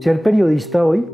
Ser periodista hoy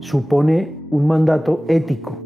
supone un mandato ético.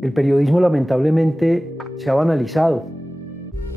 El periodismo lamentablemente se ha banalizado,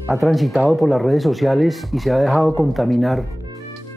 ha transitado por las redes sociales y se ha dejado contaminar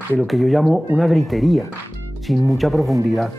de lo que yo llamo una gritería, sin mucha profundidad.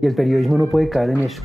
Y el periodismo no puede caer en eso.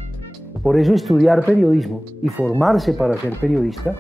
Por eso estudiar periodismo y formarse para ser periodista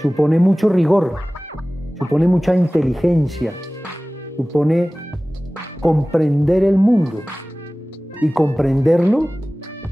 supone mucho rigor, supone mucha inteligencia, supone comprender el mundo y comprenderlo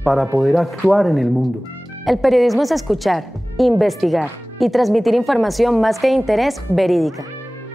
para poder actuar en el mundo. El periodismo es escuchar, investigar y transmitir información más que de interés verídica.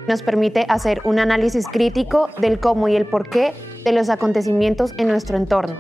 Nos permite hacer un análisis crítico del cómo y el por qué de los acontecimientos en nuestro entorno.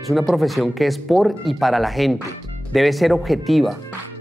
Es una profesión que es por y para la gente. Debe ser objetiva,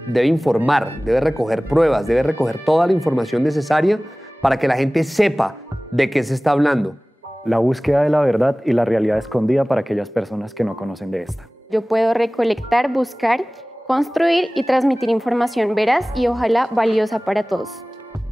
debe informar, debe recoger pruebas, debe recoger toda la información necesaria para que la gente sepa de qué se está hablando. La búsqueda de la verdad y la realidad escondida para aquellas personas que no conocen de esta. Yo puedo recolectar, buscar, construir y transmitir información veraz y ojalá valiosa para todos.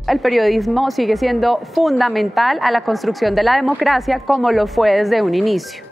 El periodismo sigue siendo fundamental a la construcción de la democracia como lo fue desde un inicio.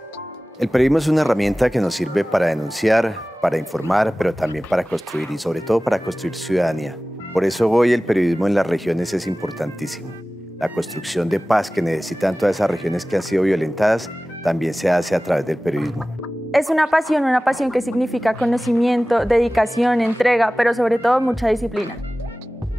El periodismo es una herramienta que nos sirve para denunciar, para informar, pero también para construir y sobre todo para construir ciudadanía. Por eso hoy el periodismo en las regiones es importantísimo. La construcción de paz que necesitan todas esas regiones que han sido violentadas también se hace a través del periodismo. Es una pasión, una pasión que significa conocimiento, dedicación, entrega, pero sobre todo mucha disciplina.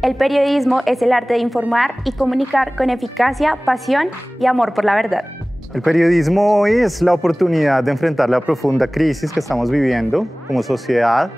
El periodismo es el arte de informar y comunicar con eficacia, pasión y amor por la verdad. El periodismo hoy es la oportunidad de enfrentar la profunda crisis que estamos viviendo como sociedad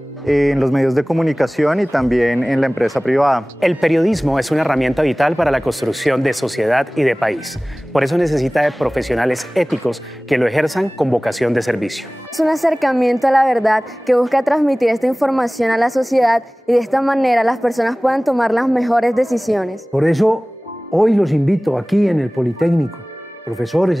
en los medios de comunicación y también en la empresa privada. El periodismo es una herramienta vital para la construcción de sociedad y de país. Por eso necesita de profesionales éticos que lo ejerzan con vocación de servicio. Es un acercamiento a la verdad que busca transmitir esta información a la sociedad y de esta manera las personas puedan tomar las mejores decisiones. Por eso hoy los invito aquí en el Politécnico, profesores,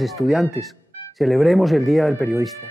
estudiantes, celebremos el Día del Periodista.